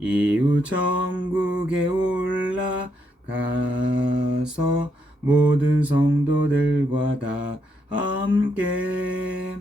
이후 천국에 올라가서 모든 성도들과 다 함께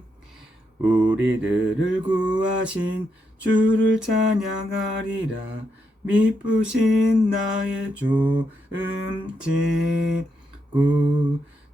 우리들을 구하신 주를 찬양하리라. 미쁘신 나의 친구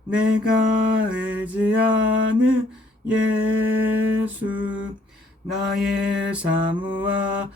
내가 의지하는 예수 나의 사모하는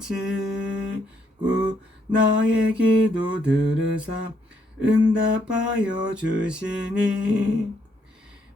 친구 나의 기도 들으사 응답하여 주시니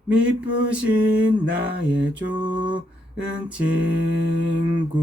미쁘신 나의 좋은 친구.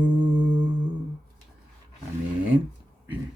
아멘.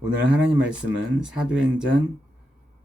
오늘 하나님 말씀은 사도행전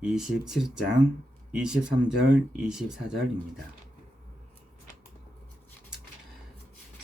27장 23절 24절입니다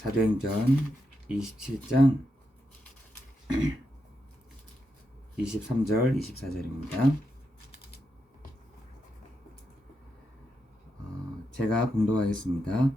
사도행전 27장 23절 24절입니다. 어, 제가 공독하겠습니다.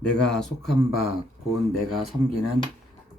내가 속한 바 곧 내가 섬기는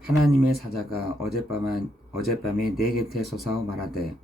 하나님의 사자가 어젯밤에 어젯밤에 내 곁에 서서 말하되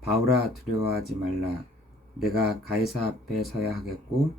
바울아 두려워하지 말라 내가 가이사 앞에 서야 하겠고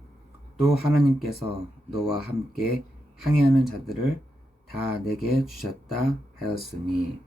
또 하나님께서 너와 함께 항해하는 자들을 다 내게 주셨다 하였으니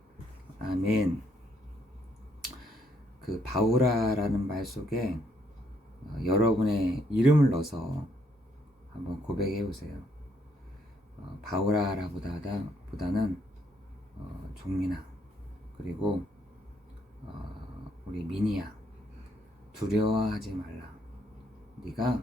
아멘. 그 바우라라는 말 속에 어, 여러분의 이름을 넣어서 한번 고백해 보세요. 어, 바우라라보다 보다는 어, 종민아 그리고 어, 우리 미니야 두려워하지 말라. 네가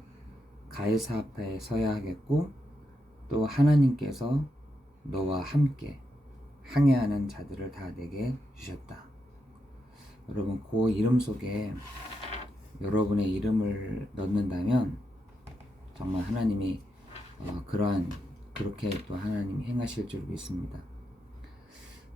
가해사 앞에 서야 하겠고 또 하나님께서 너와 함께 항해하는 자들을 다 내게 주셨다. 여러분 그 이름 속에 여러분의 이름을 넣는다면 정말 하나님이 어, 그러한 그렇게 또 하나님이 행하실 줄 믿습니다.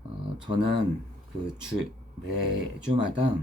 어, 저는 그 주 매주마다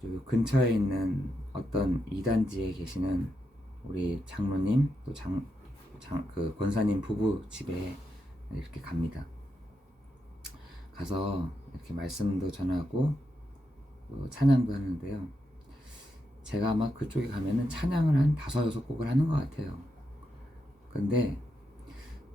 그 근처에 있는 어떤 이단지에 계시는 우리 장로님 또 장 장, 그 권사님 부부 집에 이렇게 갑니다. 가서 이렇게 말씀도 전하고 또 찬양도 하는데요. 제가 아마 그쪽에 가면은 찬양을 한 다섯 여섯 곡을 하는 것 같아요. 근데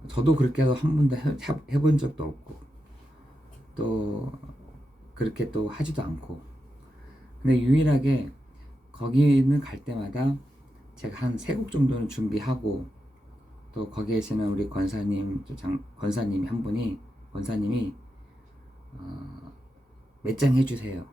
저도 그렇게 해서 한 번도 해- 해본 적도 없고 또 그렇게 또 하지도 않고 근데 유일하게 거기는 갈 때마다 제가 한 세 곡 정도는 준비하고 또 거기 계시는 우리 권사님 또 장, 권사님이 한 분이 권사님이 어, 몇장 해주세요.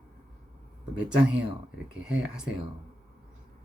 몇 장 해요. 이렇게 해 하세요.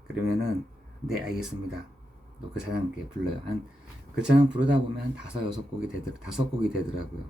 그러면은 네 알겠습니다. 또그 찬양께 불러요. 한그 찬양 부르다 보면 한 다섯 여섯 곡이 되더 다섯 곡이 되더라고요.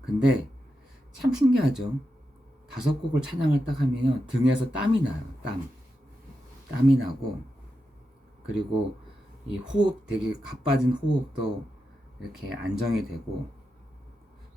근데 참 신기하죠. 다섯 곡을 찬양을 딱 하면요 등에서 땀이 나요. 땀 땀이 나고 그리고 이 호흡 되게 가빠진 호흡도 이렇게 안정이 되고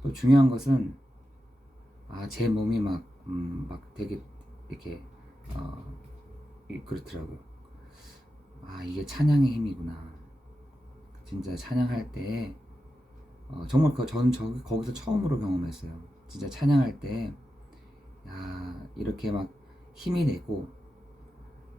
또 중요한 것은 아 제 몸이 막 음, 막 되게 이렇게 어 이- 그렇더라고요. 아 이게 찬양의 힘이구나. 진짜 찬양할 때 어, 정말 그 저는 저 거기서 처음으로 경험했어요. 진짜 찬양할 때 야, 이렇게 막 힘이 되고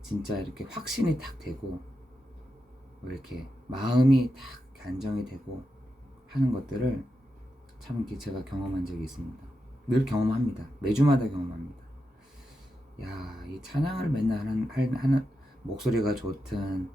진짜 이렇게 확신이 탁 되고 뭐 이렇게 마음이 탁 안정이 되고 하는 것들을 참 이렇게 제가 경험한 적이 있습니다. 늘 경험합니다. 매주마다 경험합니다. 야, 이 찬양을 맨날 하는, 할- 하는 목소리가 좋든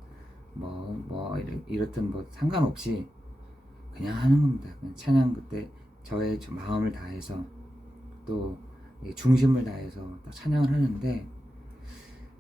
뭐, 뭐, 이렇- 이렇든 뭐 상관없이 그냥 하는 겁니다. 그냥 찬양 그때 저의 저 마음을 다해서 또이 중심을 다해서 딱 찬양을 하는데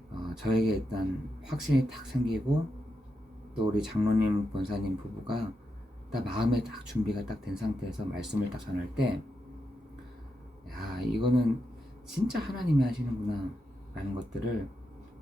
어, 저에게 일단 확신이 탁 생기고 또 우리 장로님 권사님 부부가 딱 마음에 딱 준비가 딱 된 상태에서 말씀을 딱 전할 때, 야 이거는 진짜 하나님이 하시는구나 라는 것들을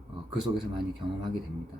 어, 그 속에서 많이 경험하게 됩니다.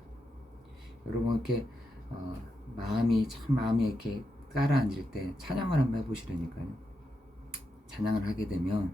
여러분 이렇게 어, 마음이 참 마음이 이렇게 깔아앉을 때 찬양을 한번 해보시라니까요. 찬양을 하게 되면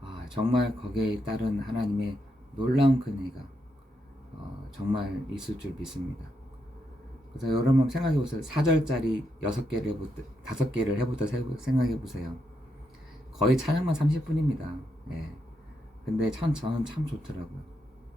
아, 정말 거기에 따른 하나님의 놀라운 큰 은혜가 어, 정말 있을 줄 믿습니다. 그래서 여러분 생각해 보세요. 4절짜리 6개를 해보다 5개를 해보다 생각해 보세요. 거의 찬양만 30분입니다. 예. 근데 참 저는 참 좋더라고요.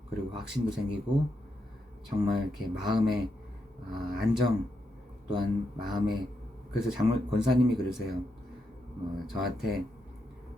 그리고 확신도 생기고 정말 이렇게 마음의 아, 안정 또한 마음의 그래서 장로 권사님이 그러세요. 어, 저한테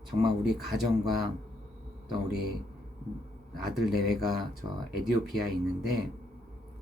정말 우리 가정과 또 우리 아들 내외가 저 에디오피아에 있는데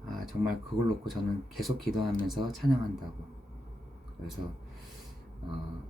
아, 정말 그걸 놓고 저는 계속 기도하면서 찬양한다고. 그래서 어,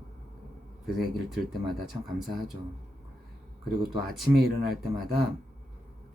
그 얘기를 들을 때마다 참 감사하죠. 그리고 또 아침에 일어날 때마다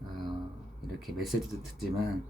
어, 이렇게 메시지도 듣지만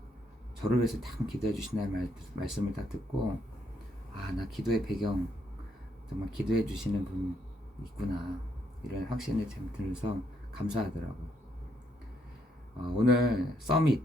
저를 위해서 딱 기도해 주신다는 말, 말씀을 딱 듣고 아 나 기도의 배경 정말 기도해 주시는 분 있구나 이런 확신을 참 들면서 감사하더라고요. 어, 오늘 서밋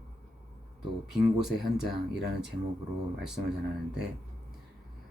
또 빈 곳의 현장이라는 제목으로 말씀을 전하는데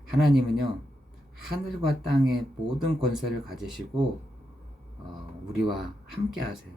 하나님은요 하늘과 땅의 모든 권세를 가지시고 어, 우리와 함께 하세요.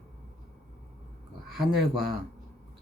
그 하늘과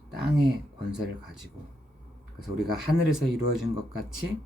땅의 권세를 가지고 그래서 우리가 하늘에서 이루어진 것 같이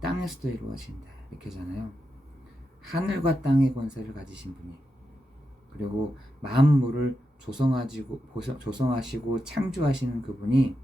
땅에서도 이루어진다 이렇게 하잖아요. 하늘과 땅의 권세를 가지신 분이 그리고 만물을 조성하시고 조성하시고 창조하시는 그분이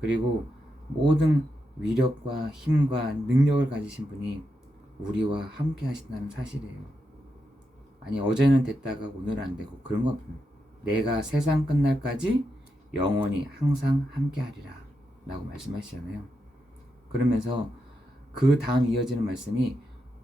그리고 모든 위력과 힘과 능력을 가지신 분이 우리와 함께 하신다는 사실이에요. 아니 어제는 됐다가 오늘 안 되고 그런 거 없어요. 내가 세상 끝날까지 영원히 항상 함께 하리라 라고 말씀하시잖아요. 그러면서 그 다음 이어지는 말씀이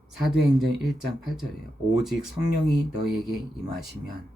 사도행전 1장 8절이에요. 오직 성령이 너희에게 임하시면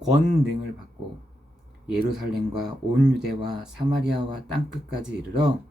권능을 받고 예루살렘과 온 유대와 사마리아와 땅끝까지 이르러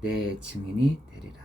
내 증인이 되리라.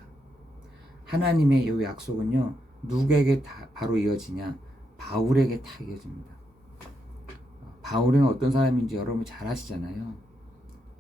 하나님의 이 약속은요 누구에게 다 바로 이어지냐 바울에게 다 이어집니다. 바울은 어떤 사람인지 여러분 잘 아시잖아요.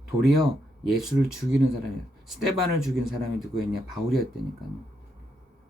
도리어 예수를 죽이는 사람이 스테반을 죽이는 사람이 누구였냐 바울이었다니까요.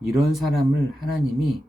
이런 사람을 하나님이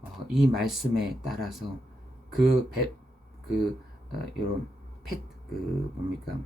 어, 이 말씀에 따라서 그 배, 그 어, 이런 펫 그 뭡니까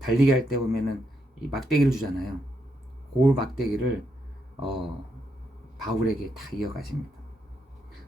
달리기 할 때 보면은 이 막대기를 주잖아요. 골 막대기를 어, 바울에게 다 이어가십니다.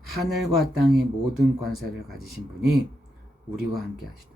하늘과 땅의 모든 관사를 가지신 분이 우리와 함께 하시다.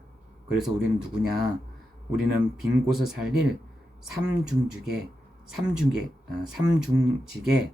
그래서 우리는 누구냐? 우리는 빈 곳을 살릴 삼중직의 삼중계 어, 삼중직의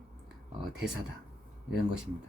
어, 대사다 이런 것입니다.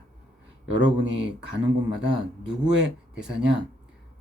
여러분이 가는 곳마다 누구의 대사냐?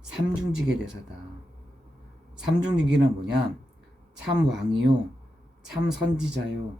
삼중직의 대사다. 삼중직이란 뭐냐? 참 왕이요, 참 선지자요,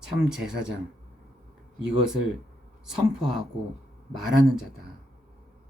참 제사장. 이것을 선포하고 말하는 자다.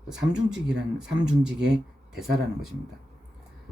삼중직이라는 삼중직의 대사라는 것입니다.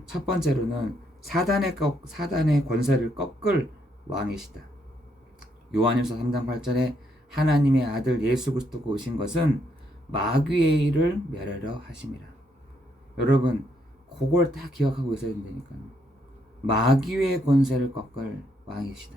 첫 번째로는 사단의 꺾, 사단의 권세를 꺾을 왕이시다. 요한일서 3장 8절에 하나님의 아들 예수 그리스도가 오신 것은 마귀의 일을 멸하려 하심이라. 여러분, 그걸 다 기억하고 있어야 된다니까요. 마귀의 권세를 꺾을 왕이시다.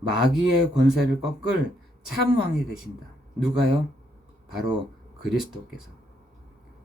마귀의 권세를 꺾을 참 왕이 되신다. 누가요? 바로 그리스도께서.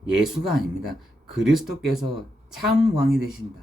예수가 아닙니다. 그리스도께서 참 왕이 되신다.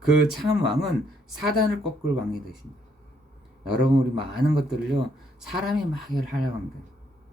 그 참 왕은 사단을 꺾을 왕이 되신다. 여러분 우리 많은 것들을요 사람이 막 하려고 합니다.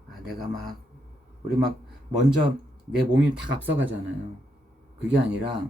아 내가 막 우리 막 먼저 내 몸이 다 앞서가잖아요. 그게 아니라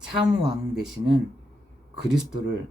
참왕 되시는 그리스도를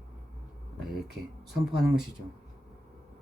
이렇게 선포하는 것이죠.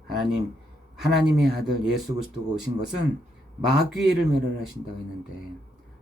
하나님 하나님의 아들 예수 그리스도가 오신 것은 마귀를 멸하신다고 했는데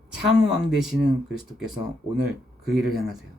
참왕 되시는 그리스도께서 오늘 그 일을 행하세요.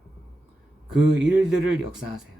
그 일들을 역사하세요.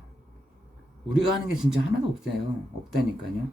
우리가 하는 게 진짜 하나도 없어요. 없다니까요.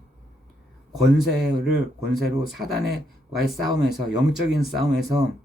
권세를 권세로 사단과의 싸움에서 영적인 싸움에서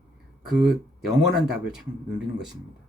그 영원한 답을 참 누리는 것입니다.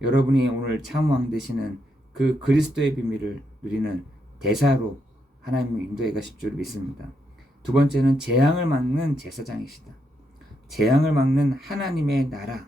여러분이 오늘 참왕 되시는 그 그리스도의 비밀을 누리는 대사로 하나님 인도해 가실 줄 믿습니다. 두 번째는 재앙을 막는 제사장이시다. 재앙을 막는 하나님의 나라,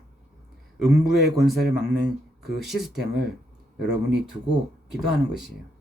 음부의 권세를 막는 그 시스템을 여러분이 두고 기도하는 것이에요.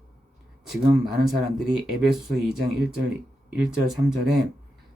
지금 많은 사람들이 에베소서 2장 1절 1절 3절에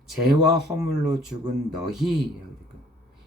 죄와 허물로 죽은 너희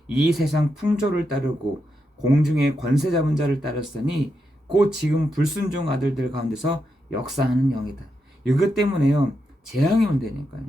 이 세상 풍조를 따르고 공중의 권세 잡은 자를 따랐으니 곧 지금 불순종 아들들 가운데서 역사하는 영이다. 이것 때문에요. 재앙이 온다니까요.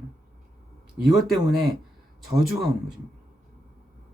이것 때문에 저주가 오는 것입니다.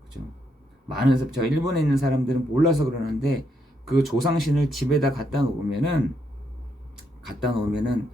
그죠? 많은 저 일본에 있는 사람들은 몰라서 그러는데 그 조상신을 집에다 갖다 놓으면은 갖다 놓으면은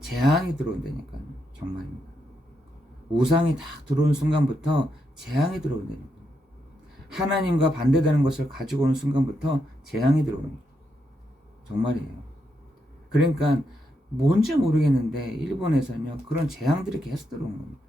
재앙이 들어온다니까요. 정말입니다. 우상이 딱 들어오는 순간부터 재앙이 들어온다니까. 하나님과 반대되는 것을 가지고 오는 순간부터 재앙이 들어오는 거예요. 정말이에요. 그러니까 뭔지 모르겠는데 일본에서는요 그런 재앙들이 계속 들어오는 겁니다.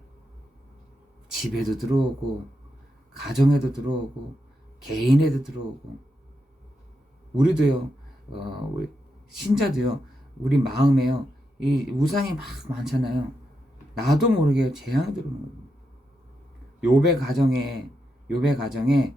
집에도 들어오고 가정에도 들어오고 개인에도 들어오고 우리도요 어, 우리 신자도요 우리 마음에요 이 우상이 막 많잖아요. 나도 모르게 재앙이 들어오는 거예요. 요배 가정에 요배 가정에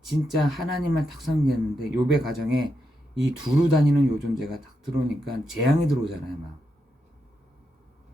진짜 하나님만 탁 섬기는데 요배 가정에 이 두루 다니는 요 존재가 딱 들어오니까 재앙이 들어오잖아요, 막.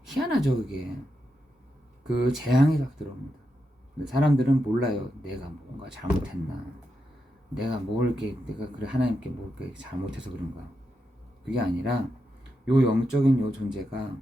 희한하죠, 그게. 그 재앙이 딱 들어옵니다. 사람들은 몰라요. 내가 뭔가 잘못했나. 내가 뭘 이렇게, 내가 그래, 하나님께 뭘 이렇게 잘못해서 그런가. 그게 아니라, 요 영적인 요 존재가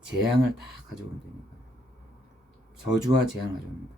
재앙을 다 가져온다니까. 저주와 재앙을 가져옵니다.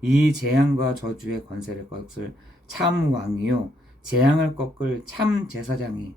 이 재앙과 저주의 권세를 꺾을 참 왕이요. 재앙을 꺾을 참 제사장이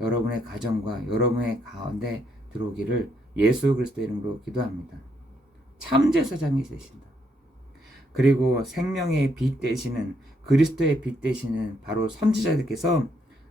여러분의 가정과 여러분의 가운데 들어오기를 예수 그리스도 이름으로 기도합니다. 참 제사장이 되신다. 그리고 생명의 빛 되시는 그리스도의 빛 되시는 바로 선지자들께서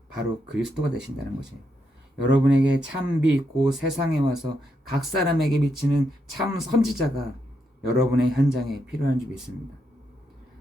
바로 그리스도가 되신다는 것이에요. 여러분에게 참 빛, 고 세상에 와서 각 사람에게 비치는 참 선지자가 여러분의 현장에 필요한 줄 믿습니다.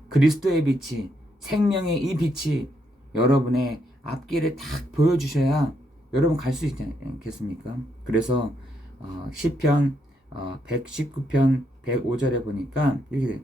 그리스도의 빛이 생명의 이 빛이 여러분의 앞길을 딱 보여주셔야 여러분 갈 수 있지 않겠습니까? 그래서 어, 시편 어, 119편 105절에 보니까 이렇게 돼.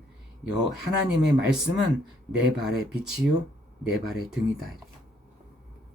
여, 하나님의 말씀은 내 발의 빛이요 내 발의 등이다. 이렇게.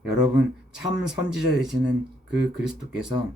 여러분 참 선지자 되시는 그 그리스도께서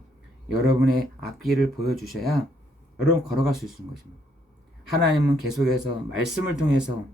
여러분의 앞길을 보여주셔야 여러분 걸어갈 수 있는 것입니다. 하나님은 계속해서 말씀을 통해서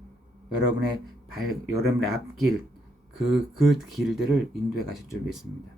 여러분의 발, 여러분의 앞길, 그, 그 길들을 인도해 가실 줄 믿습니다.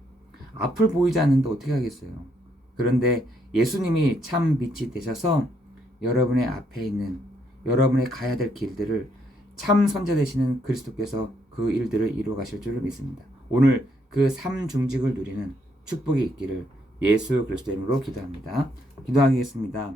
앞을 보이지 않는데 어떻게 하겠어요? 그런데 예수님이 참 빛이 되셔서 여러분의 앞에 있는 여러분의 가야 될 길들을 참 선제 되시는 그리스도께서 그 일들을 이루어 가실 줄로 믿습니다. 오늘 그 삼중직을 누리는 축복이 있기를 예수 그리스도 이름으로 기도합니다. 기도하겠습니다.